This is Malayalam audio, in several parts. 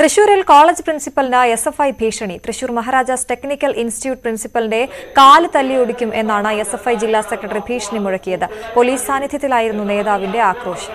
തൃശൂരിൽ കോളേജ് പ്രിൻസിപ്പലിന് എസ് എഫ് ഐ ഭീഷണി. തൃശൂർ മഹാരാജാസ് ടെക്നിക്കൽ ഇൻസ്റ്റിറ്റ്യൂട്ട് പ്രിൻസിപ്പലിന്റെ കാൽ തല്ലിയൊടിക്കും എന്നാണ് എസ് എഫ് ഐ ജില്ലാ സെക്രട്ടറി ഭീഷണി മുഴക്കിയത്. പോലീസ് സാന്നിധ്യത്തിലായിരുന്നു നേതാവിന്റെ ആക്രോശം.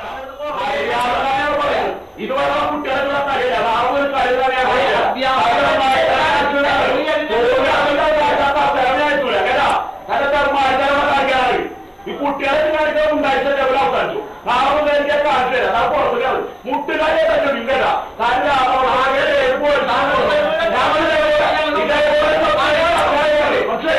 ഇതുവരെ കുട്ടികളുടെ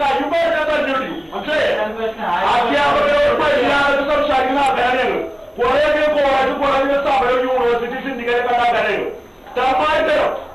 ಕಾಶಿಪಾಯಿ ಅಂದ್ರೆ ಆಕೆ ಅವರವರು ಪರಿಹಾರದ ಶಾಖಿನ ಬೆಳೆಯಲು ಕೊನೆಗೆ ಕೋರಾಜು ಕೊಡಲಿ ಸಾಬರ ಯೂನಿವರ್ಸಿಟಿ ಸಿಂಧಿಗಳ ಕಡ ಬೆಳೆಯಲು ತಮ್ಮ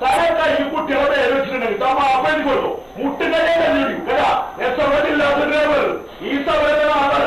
ತಾನೇ ಕಾಶಿ ಕುಟ್ಟಿರೋದ ಎದುರಿಸಿಕೊಂಡು ತಮ್ಮ ಅಪ್ಪಂದ್ಕೊಂಡು ಮುಟ್ಟಿಗಲೇ ಬೆಳೆಯಲು ಕಡ ಹೆಸರಿಲ್ಲ ಡ್ರೈವರ್ ಈ ಸಭೆಯ ಆಧಾರ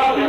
ಸಭೆ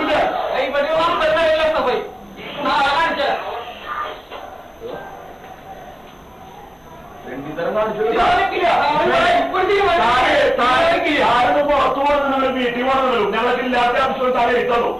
സത്യമില്ല ആരും പുറത്തു പോകുന്നുണ്ട് വീട്ടിൽ പോകുന്നുള്ളൂ ഞങ്ങൾക്ക് ഇല്ലാത്ത അംശം താഴെ എഴുതുള്ളൂ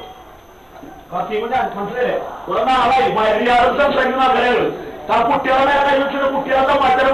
മനസ്സിലേ കുറെ നാളായി മര്യാദ സംസാരിക്കുന്ന ആൾക്കാരുകൾ താ കുട്ടികളെ കൈവച്ചിട്ട് കുട്ടികളെ മറ്റൊരു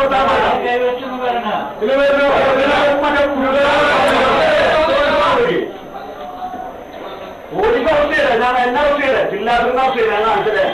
ഓടിക്ക് അവസ്ഥയില്ല ഞാൻ എന്നെ അവസ്ഥയില്ല ജില്ലാത്തിന്റെ അവസ്ഥയില്ല ഞാൻ കാണിച്ചതേ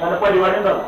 നല്ല പരിപാടി ഉണ്ടാവും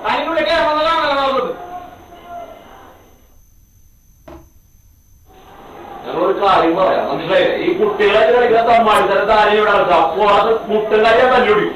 ഞങ്ങളൊരു കാര്യം പറയാം. മനസ്സിലായില്ലേ? ഈ കുട്ടികളെ കളിക്കുന്ന തമ്മാടിത്തരം താരം ഇവിടെ അപ്പോൾ അത് മുട്ടുകാരിയെ തല്ലുടി.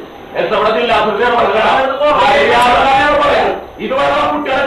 എസ് എവിടെ ഇതുവരെ കുട്ടികളെ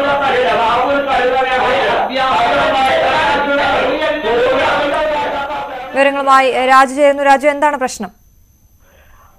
വിവരങ്ങളുമായി രാജു ചേരുന്നു. രാജു എന്താണ് പ്രശ്നം?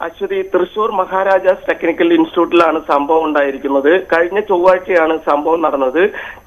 അശ്വതി തൃശൂർ മഹാരാജാസ് ടെക്നിക്കൽ ഇൻസ്റ്റിറ്റ്യൂട്ടിലാണ് സംഭവം ഉണ്ടായിരിക്കുന്നത്. കഴിഞ്ഞ ചൊവ്വാഴ്ചയാണ് സംഭവം നടന്നത്.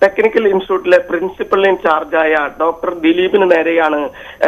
ടെക്നിക്കൽ ഇൻസ്റ്റിറ്റ്യൂട്ടിലെ പ്രിൻസിപ്പൽ ഇൻചാർജായ ഡോക്ടർ ദിലീപിന് നേരെയാണ്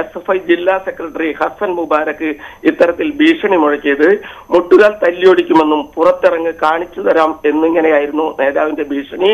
എസ് എഫ് ഐ ജില്ലാ സെക്രട്ടറി ഹസൻ മുബാരക്ക് ഇത്തരത്തിൽ ഭീഷണി മുഴക്കിയത്. മുട്ടുകാൽ തല്ലിയൊടിക്കുമെന്നും പുറത്തിറങ്ങ് കാണിച്ചു തരാം എന്നിങ്ങനെയായിരുന്നു നേതാവിന്റെ ഭീഷണി.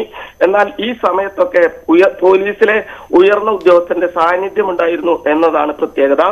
എന്നാൽ ഈ സമയത്തൊക്കെ പോലീസിലെ ഉയർന്ന ഉദ്യോഗസ്ഥന്റെ സാന്നിധ്യം ഉണ്ടായിരുന്നു എന്നതാണ് പ്രത്യേകത.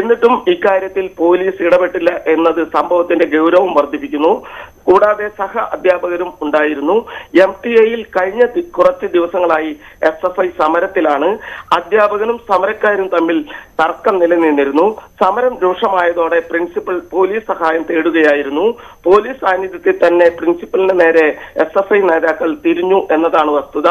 എന്നിട്ടും ഇക്കാര്യത്തിൽ പോലീസ് ഇടപെട്ടില്ല എന്നത് സംഭവത്തിന്റെ ഗൗരവം വർദ്ധിപ്പിക്കുന്നു. കൂടാതെ സഹ അധ്യാപകരും ഉണ്ടായിരുന്നു. എം ടി എയിൽ കഴിഞ്ഞ കുറച്ച് ദിവസങ്ങളായി എസ് എഫ് ഐ സമരത്തിലാണ്. അധ്യാപകനും സമരക്കാരും തമ്മിൽ തർക്കം നിലനിന്നിരുന്നു. സമരം രൂക്ഷമായതോടെ പ്രിൻസിപ്പൽ പോലീസ് സഹായം തേടുകയായിരുന്നു. പോലീസ് സാന്നിധ്യത്തിൽ തന്നെ പ്രിൻസിപ്പലിന് നേരെ എസ് എഫ് ഐ നേതാക്കൾ തിരിഞ്ഞു എന്നതാണ് വസ്തുത.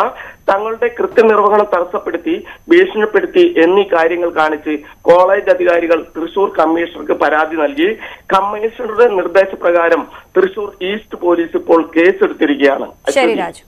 തങ്ങളുടെ കൃത്യനിർവഹണം തടസ്സപ്പെടുത്തി ഭീഷണിപ്പെടുത്തി എന്നീ കാര്യങ്ങൾ കാണിച്ച് കോളേജ് അധികാരികൾ തൃശൂർ കമ്മീഷണർക്ക് പരാതി നൽകി. കമ്മീഷണറുടെ നിർദ്ദേശപ്രകാരം തൃശൂർ ഈസ്റ്റ് പോലീസ് ഇപ്പോൾ കേസെടുത്തിരിക്കുകയാണ്. ശരി രാജു.